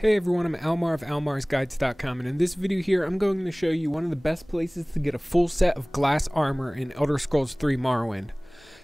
Hey everyone, I'm Almar of almarsguides.com and in this video here I'm going to show you one of the best places to get a full set of glass armor in Elder Scrolls 3 Morrowind.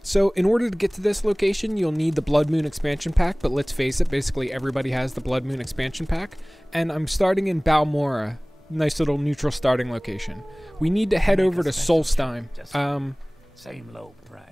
So in order to get to this location you'll need the Bloodmoon expansion pack, but let's face it, basically everybody has the Bloodmoon expansion pack, and I'm starting in Balmora, nice little neutral starting location. We need to head over to Solstheim um,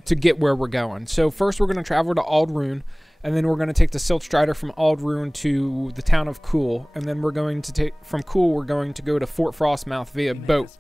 to get where we're going. So first we're going to travel to Ald'ruhn, and then we're going to take the Silt Strider from Ald'ruhn to the town of Khuul, and then we're going to take from Khuul we're going to go to Fort Frostmoth via boat,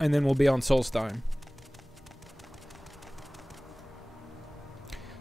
and then we'll be on Solstheim.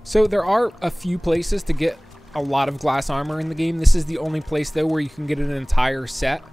So there are a few places to get a lot of glass armor in the game. This is the only place though where you can get an entire set.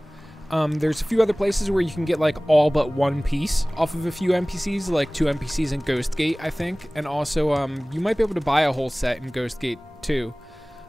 Um, there's a few other places where you can get like all but one piece off of a few NPCs, like two NPCs in Ghostgate, I think. And also, um, you might be able to buy a whole set in Ghostgate too.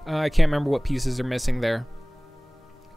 Uh, I can't remember what pieces are missing there.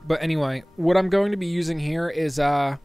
But anyway, what I'm going to be using here is, uh,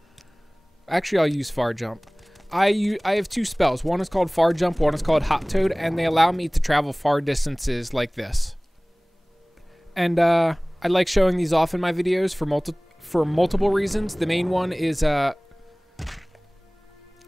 actually I'll use Far Jump. I, I have two spells. One is called Far Jump, one is called Hot Toad, and they allow me to travel far distances like this. And, uh, I like showing these off in my videos for multi for multiple reasons. The main one is uh,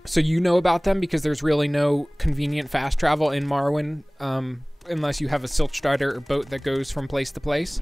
so you know about them because there's really no convenient fast travel in Morrowind um, unless you have a Silt Strider or boat that goes from place to place.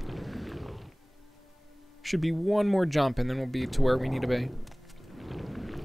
Should be one more jump and then we'll be to where we need to be.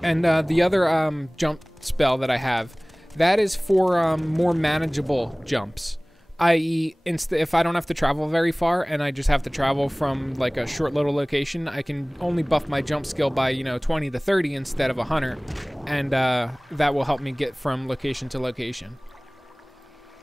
And uh, the other um, jump spell that I have, that is for um, more manageable jumps i.e. if I don't have to travel very far and I just have to travel from like a short little location, I can only buff my jump skill by, you know, 20 to 30 instead of 100. And uh, that will help me get from location to location.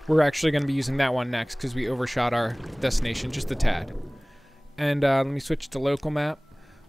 We're actually going to be using that one next because we overshot our destination just a tad. And uh, let me switch to local map.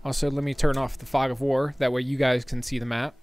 Also, let me turn off the fog of war. That way you guys can see the map.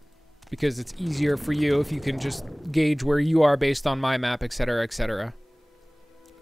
Because it's easier for you if you can just gauge where you are based on my map, etc., etc.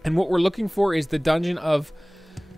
And what we're looking for is the dungeon of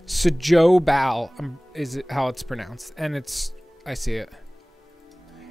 Sjobal, um, is how it's pronounced. And it's, I see it.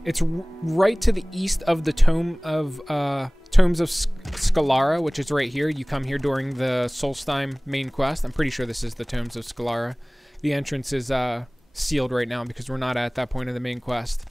It's right to the east of the Tome of, uh, Tomes of Skaalara, which is right here. You come here during the Solstheim main quest. I'm pretty sure this is the Tomes of Skaalara. The entrance is, uh, sealed right now because we're not at that point of the main quest.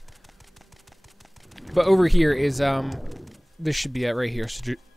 But over here is, um, this should be it right here,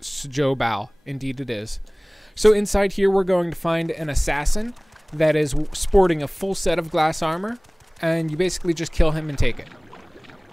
Sjobal. Indeed it is. So inside here, we're going to find an assassin that is sporting a full set of glass armor, and you basically just kill him and take it.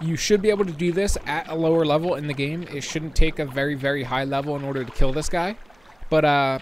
You should be able to do this at a lower level in the game. It shouldn't take a very, very high level in order to kill this guy. But uh,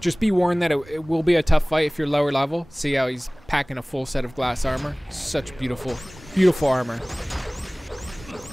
just be warned that it, it will be a tough fight if you're lower level. See how he's packing a full set of glass armor? Such beautiful, beautiful armor.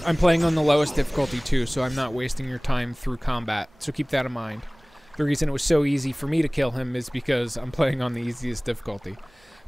I'm playing on the lowest difficulty too, so I'm not wasting your time through combat. So keep that in mind the reason it was so easy for me to kill him is because I'm playing on the easiest difficulty.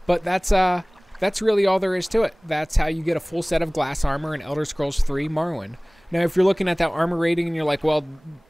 But that's uh that's really all there is to it. That's how you get a full set of glass armor in Elder Scrolls 3 Morrowind. Now, if you're looking at that armor rating and you're like, well,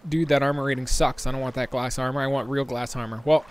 dude, that armor rating sucks. I don't want that glass armor. I want real glass armor. Well,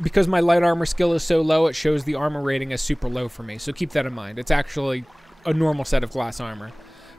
because my light armor skill is so low, it shows the armor rating as super low for me. So keep that in mind. It's actually a normal set of glass armor.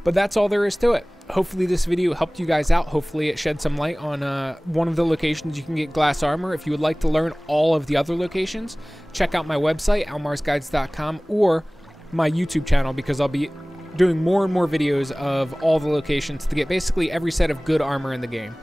But that's all there is to it. Hopefully this video helped you guys out. Hopefully it shed some light on uh, one of the locations you can get glass armor. If you would like to learn all of the other locations, check out my website, almarsguides.com, or my YouTube channel because I'll be doing more and more videos of all the locations to get basically every set of good armor in the game.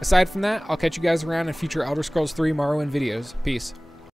Aside from that, I'll catch you guys around in future Elder Scrolls 3 Morrowind videos. Peace.